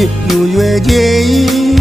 တစ်ပြိုရွယ်ခြင်း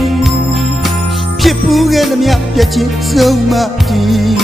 ဖြစ်ပူးခဲ့သမျှပြည့်ချင်းဆုံးမတည်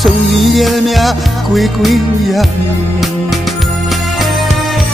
ဆုံးစည်းခဲ့သမျှကိုယ်ကိုယ်ရမည်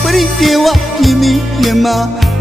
ပရိတေဝပြင်းပြီးပြမ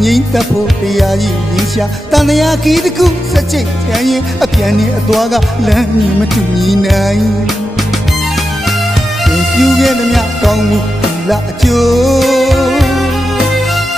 ငိမ့်သက်ဖို့တရားကြီးရင်းရှာတန်တရားခီးတစ်ခုစက်ချိတ်ချမ်းရင်အပြန်နဲ့အသွားကလမ်းမြင်မတူညီနိုင်ပြုခဲ့သမျှကောင်းမှုလာအကျိုး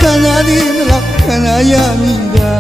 ခန္ဓာဒီလောက်ခန္ဓာရမိတာ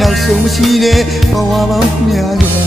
နောက်ဆုံးမရှိတဲ့ဘဝပေါင်းများစွာ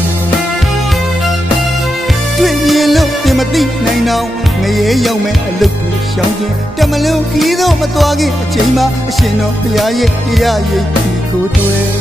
တွေ့မြင်လို့ပြမသိနိုင်တော့ငရဲရောက်မဲ့အလုတ်ကိုရှောင်းခြင်းတမလုံးခီးတော့မသွားခင်အချိန်မှအရှင်တော်ဘုရားရဲ့တရားရိပ်ဒီကိုတွေ့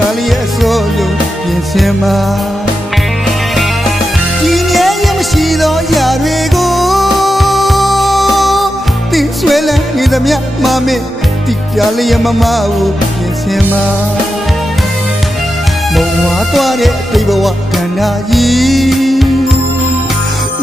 တိတ်တာလေးရဲ့အစိုးလုံးပြင်ဆင်မှာဒီမြဲရင်မရှိတော့ຢာတွေကိုတင်းဆွဲလန်းနေသမျှမမေ့တိတ်တာလေးရဲ့မမကိုပြင်ဆင်မှာမုံဝါသွားတဲ့အတိတ်ဘဝကန္နာကြီး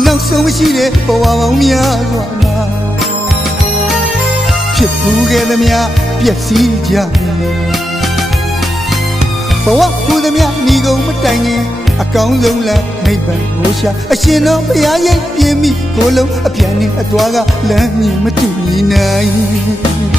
နောက်ဆုံးမရှိတဲ့ဘဝပေါင်းများစွာမှာဖြစ်ပူးခဲ့သမျှပျက်စီးကြ ဘဝပူသမျှမိကုန်မတိုင်ခင်အကောင်းဆုံးလမ်းနိဗ္ဗာန်ကိုရှာအရှင်တော်ဘုရားရဲ့ပြင်းမိကိုလုံးအပြန်နဲ့အသွားကလမ်းမြင်မတူညီနိုင်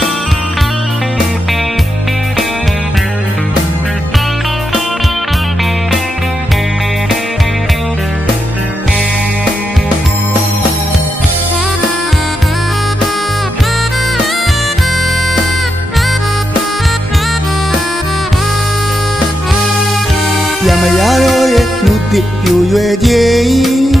မရတော့တဲ့လူတစ်ပြိုရွယ်ခြင်း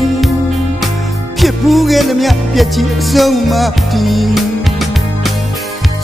ဖြစ်ပူးခဲ့သမျှပြက်ချီအဆုံးမတည်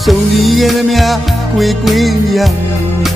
စုံစည်းခဲ့သမျှကိုယ်ကိုယ်ရမည်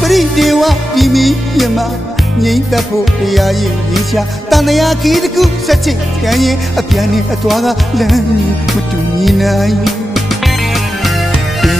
ပရိဒေဝဒီမီယမငိမ့်သက်ဖို့တရားရည်ရင်းရှာတန်တရားခီးတစ်ခုစက်ချိတ်ခံရင်အပြန်နဲ့အသွားကလမ်းကြီးမတူညီနိုင်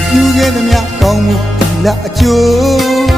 ပြုခဲ့သမျှကောင်းမှုလာအကျိုး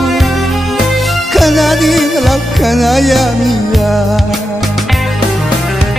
ခန္ဓာဒီလောက်ခန္ဓာရမိရာ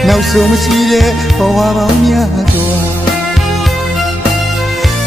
နောက်ဆုံးမရှိတဲ့ဘဝပေါင်းများစွာ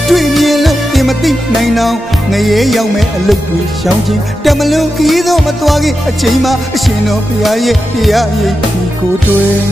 တွေ့မြင်လို့တင်မသိနိုင်တော့ငရဲရောက်မဲ့အလုတ်တွေရှောင်းခြင်းတမလုံးခီးတော့မသွားခင်အချိန်မှအရှင်တော်ဘုရားရဲ့တရားရိပ်ဒီကိုတွေ့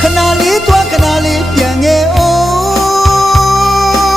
ခဏလေးသွားခဏလေးပြန်ခဲ့အော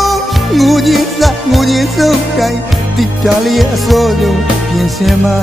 င်ငူကြီးစငူကြီးဆုံးတိုင်း တိတာလေးရဲ့အစိုးဆုံးပြင်ဆင်မှာ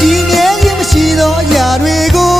ဒီငယ်ရင်မရှိတော့အရာတွေကို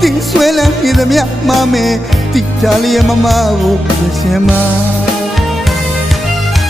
တင်းဆွဲလန်းနေသမျှမမဲတိတာလေးရဲ့မမကိုပြင်ဆင်မှာ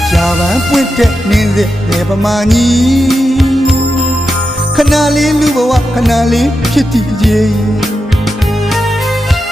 ရှားပန်းပွင့်တဲ့နင်းတဲ့လေပမာကြီးခဏလေးလူဘဝခဏလေးဖြစ်တည်ခြင်း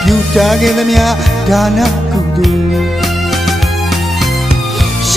ယူတာခဲ့သမျှဒါနကုသိုလ်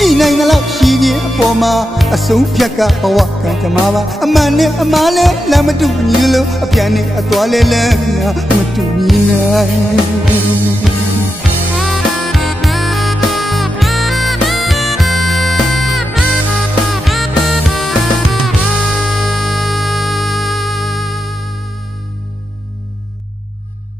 ရှိနိုင်သလောက်ရှိခြင်းအပေါ်မှာအဆုံးဖြတ်ကဘဝကံကြမှာပါအမှန်နဲ့အမှားလဲလမ်းမတူညီလို့အပြန်နဲ့အသွားလဲလဲမတူညီနိုင်